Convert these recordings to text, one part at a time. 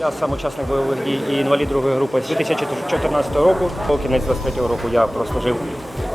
Я сам учасник бойових дій і інвалід другої групи з 2014 року. По кінець 23 року я прослужив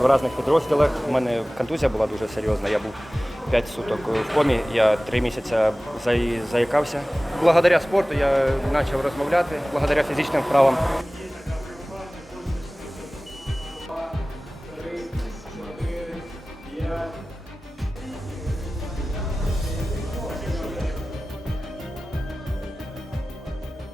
в різних підрозділах. У мене контузія була дуже серйозна. Я був 5 суток в комі. Я 3 місяці заїкався. Благодаря спорту я почав розмовляти, благодаря фізичним вправам.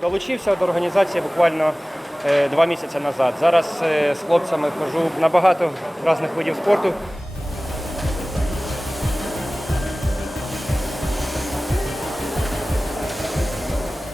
Долучився до організації буквально е, два місяці назад. Зараз е, з хлопцями хожу на багато різних видів спорту.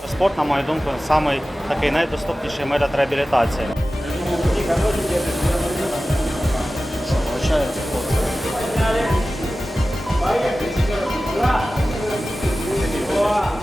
Спорт, на мою думку, самий такий найдоступніший метод реабілітації.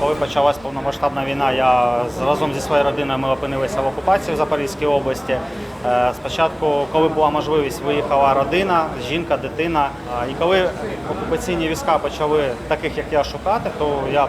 Коли почалась повномасштабна війна, я разом зі своєю родиною ми опинилися в окупації в Запорізькій області. Е, Спочатку, коли була можливість, виїхала родина, жінка, дитина. Е, І коли окупаційні війська почали таких, як я, шукати, то я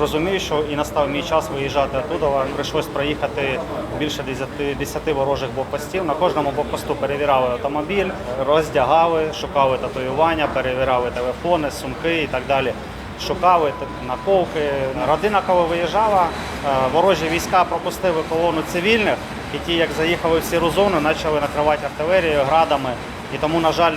розумію, що і настав мій час виїжджати оттуда. Прийшлось проїхати більше 10, 10 ворожих блокпостів. На кожному блокпосту перевіряли автомобіль, роздягали, шукали татуювання, перевіряли телефони, сумки і так далі. Шукали так, наколки. Родина, коли виїжджала, е, ворожі війська пропустили колону цивільних, і ті, як заїхали в сіру зону, почали накривати артилерією, градами. І тому, на жаль,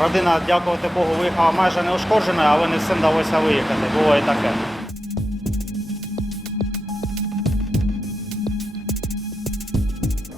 родина, дякувати Богу, виїхала майже неушкодженою, але не всім вдалося виїхати. Було і таке.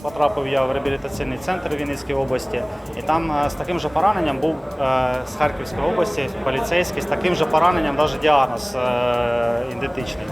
Потрапив я в реабілітаційний центр в Вінницькій області, і там е, з таким же пораненням був е, з Харківської області поліцейський, з таким же пораненням, навіть діагноз е, ідентичний.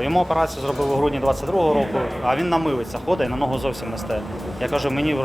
Йому операцію зробили у грудні 22-го року, а він на милицях ходить на ногу зовсім не стає. Я кажу, мені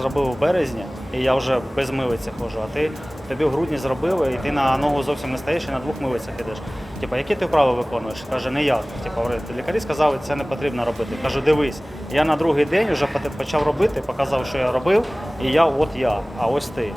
зробили в березні, і я вже без милиці ходжу, а ти тобі в грудні зробили, і ти на ногу зовсім не стаєш і на двох милицях ідеш. Типа, які ти вправи виконуєш? Каже, не я. Типа, лікарі сказали, це не потрібно робити. Кажу, дивись, я на другий день вже почав робити, показав, що я робив, і я от я, а ось ти.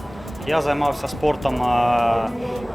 Я займався спортом е,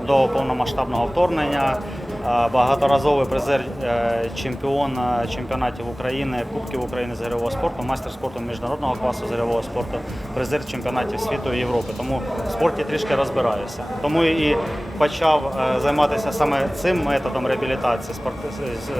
до повномасштабного вторгнення. Е, Багаторазовий призер е, чемпіон чемпіонатів України, Кубків України з гирьового спорту, майстер спорту міжнародного класу з гирьового спорту, призер чемпіонатів світу і Європи. Тому в спорті трішки розбираюся. Тому і почав займатися саме цим методом реабілітації,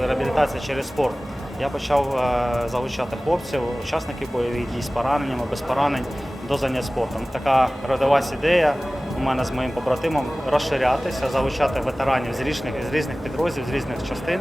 реабілітації через спорт. Я почав е, залучати хлопців, учасників бойових дій з пораненнями, без поранень до занять спортом. Така родилась ідея у мене з моїм побратимом розширятися, залучати ветеранів з різних з різних підрозділів, з різних частин.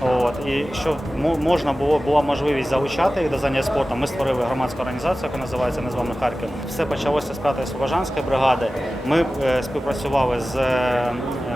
От і щоб мо- можна було була можливість залучати їх до занять спортом. Ми створили громадську організацію, яка називається Незваний Харків. Все почалося з 5-ї Слобожанської бригади. Ми е, співпрацювали з е,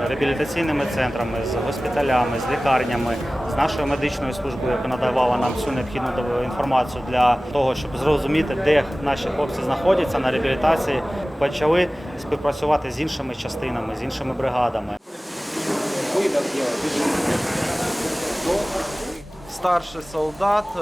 реабілітаційними центрами, з госпіталями, з лікарнями, з нашою медичною службою, яка надавала нам всю необхідну інформацію для того, щоб зрозуміти, де наші хлопці знаходяться на реабілітації. Почали співпрацювати з іншими частинами, з іншими бригадами. Старший солдат, е,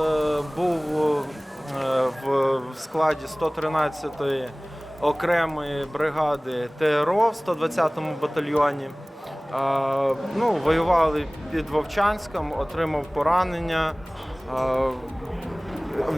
був е, в складі 113-ї окремої бригади ТРО в 120-му батальйоні. Е, Ну, воювали під Вовчанськом, отримав поранення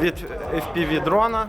від FPV дрона.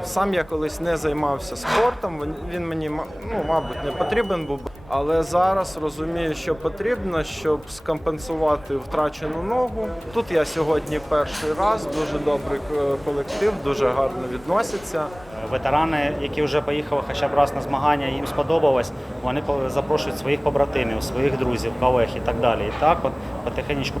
Сам я колись не займався спортом, він- мені ну, мабуть не потрібен був. Але зараз розумію, що потрібно, щоб скомпенсувати втрачену ногу. Тут я сьогодні перший раз, дуже добрий е, колектив, дуже гарно відносяться. Ветерани, які вже поїхали хоча б раз на змагання, їм сподобалось, вони запрошують своїх побратимів, своїх друзів, колег і так далі. І так, от потихенечку,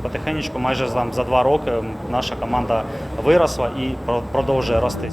потихенечку, майже за два роки наша команда виросла і про- продовжує рости.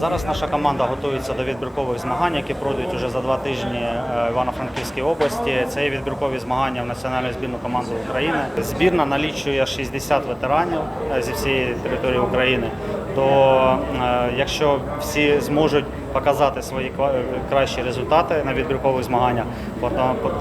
Зараз наша команда готується до відбіркових змагань, які пройдуть уже за два тижні е, в Івано-Франківській області. Це є відбіркові змагання в національну збірну команду України. Збірна налічує 60 ветеранів е, зі всієї території України. То е, якщо всі зможуть показати свої ква- кращі результати на відбіркових змаганнях.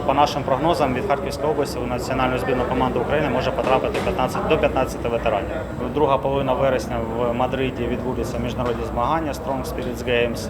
По, нашим прогнозам від Харківської області у національну збірну команду України може потрапити 15, до 15 ветеранів. Друга половина вересня в Мадриді відбудуться міжнародні змагання Strong Spirits Games.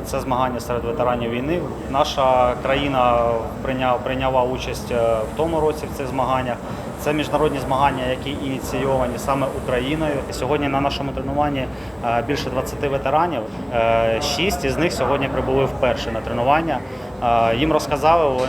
Е, Це змагання серед ветеранів війни. Наша країна прийняла, прийняла участь е, в тому році в цих змаганнях. Це міжнародні змагання, які ініційовані саме Україною. Сьогодні на нашому тренуванні е, більше 20 ветеранів. Е, Шість із них сьогодні прибули вперше на тренування. Е, Їм розказали,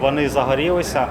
вони- загорілися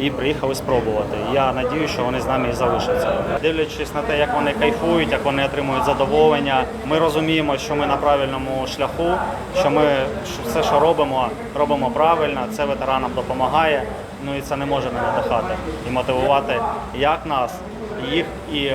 і приїхали спробувати. Я надію, що вони з нами і залишаться. Дивлячись на те, як вони кайфують, як вони отримують задоволення, ми розуміємо, що ми на правильному шляху, що ми все, що робимо, робимо правильно. Це ветеранам допомагає. Ну і це не може не надихати і мотивувати як нас, їх і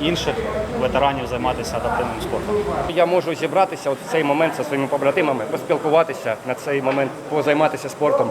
інших ветеранів займатися адаптивним спортом. Я можу зібратися от в цей момент зі своїми побратимами, поспілкуватися на цей момент, позайматися спортом,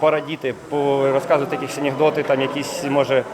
порадіти, розказувати якісь анекдоти, там якісь може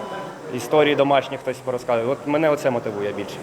історії домашні хтось порозказує. От мене оце мотивує більше.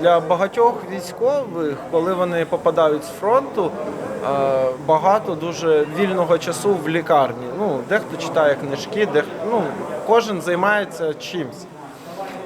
Для багатьох військових, коли вони попадають з фронту, е, багато дуже вільного часу в лікарні. Ну, дехто читає книжки, дехто ну, кожен займається чимось.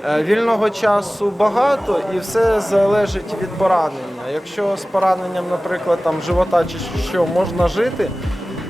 Е, Вільного часу багато і все залежить від поранення. Якщо з пораненням, наприклад, там живота чи що можна жити,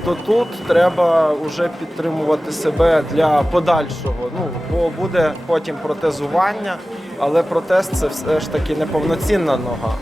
то тут треба вже підтримувати себе для подальшого. Ну бо буде потім протезування, але протез це все ж таки неповноцінна нога.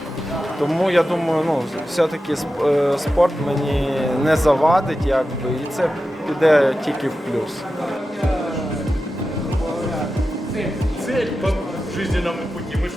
Тому я думаю, ну все-таки е, спорт мені не завадить, якби, і це піде тільки в плюс. цель по жизненному пути, мы ж.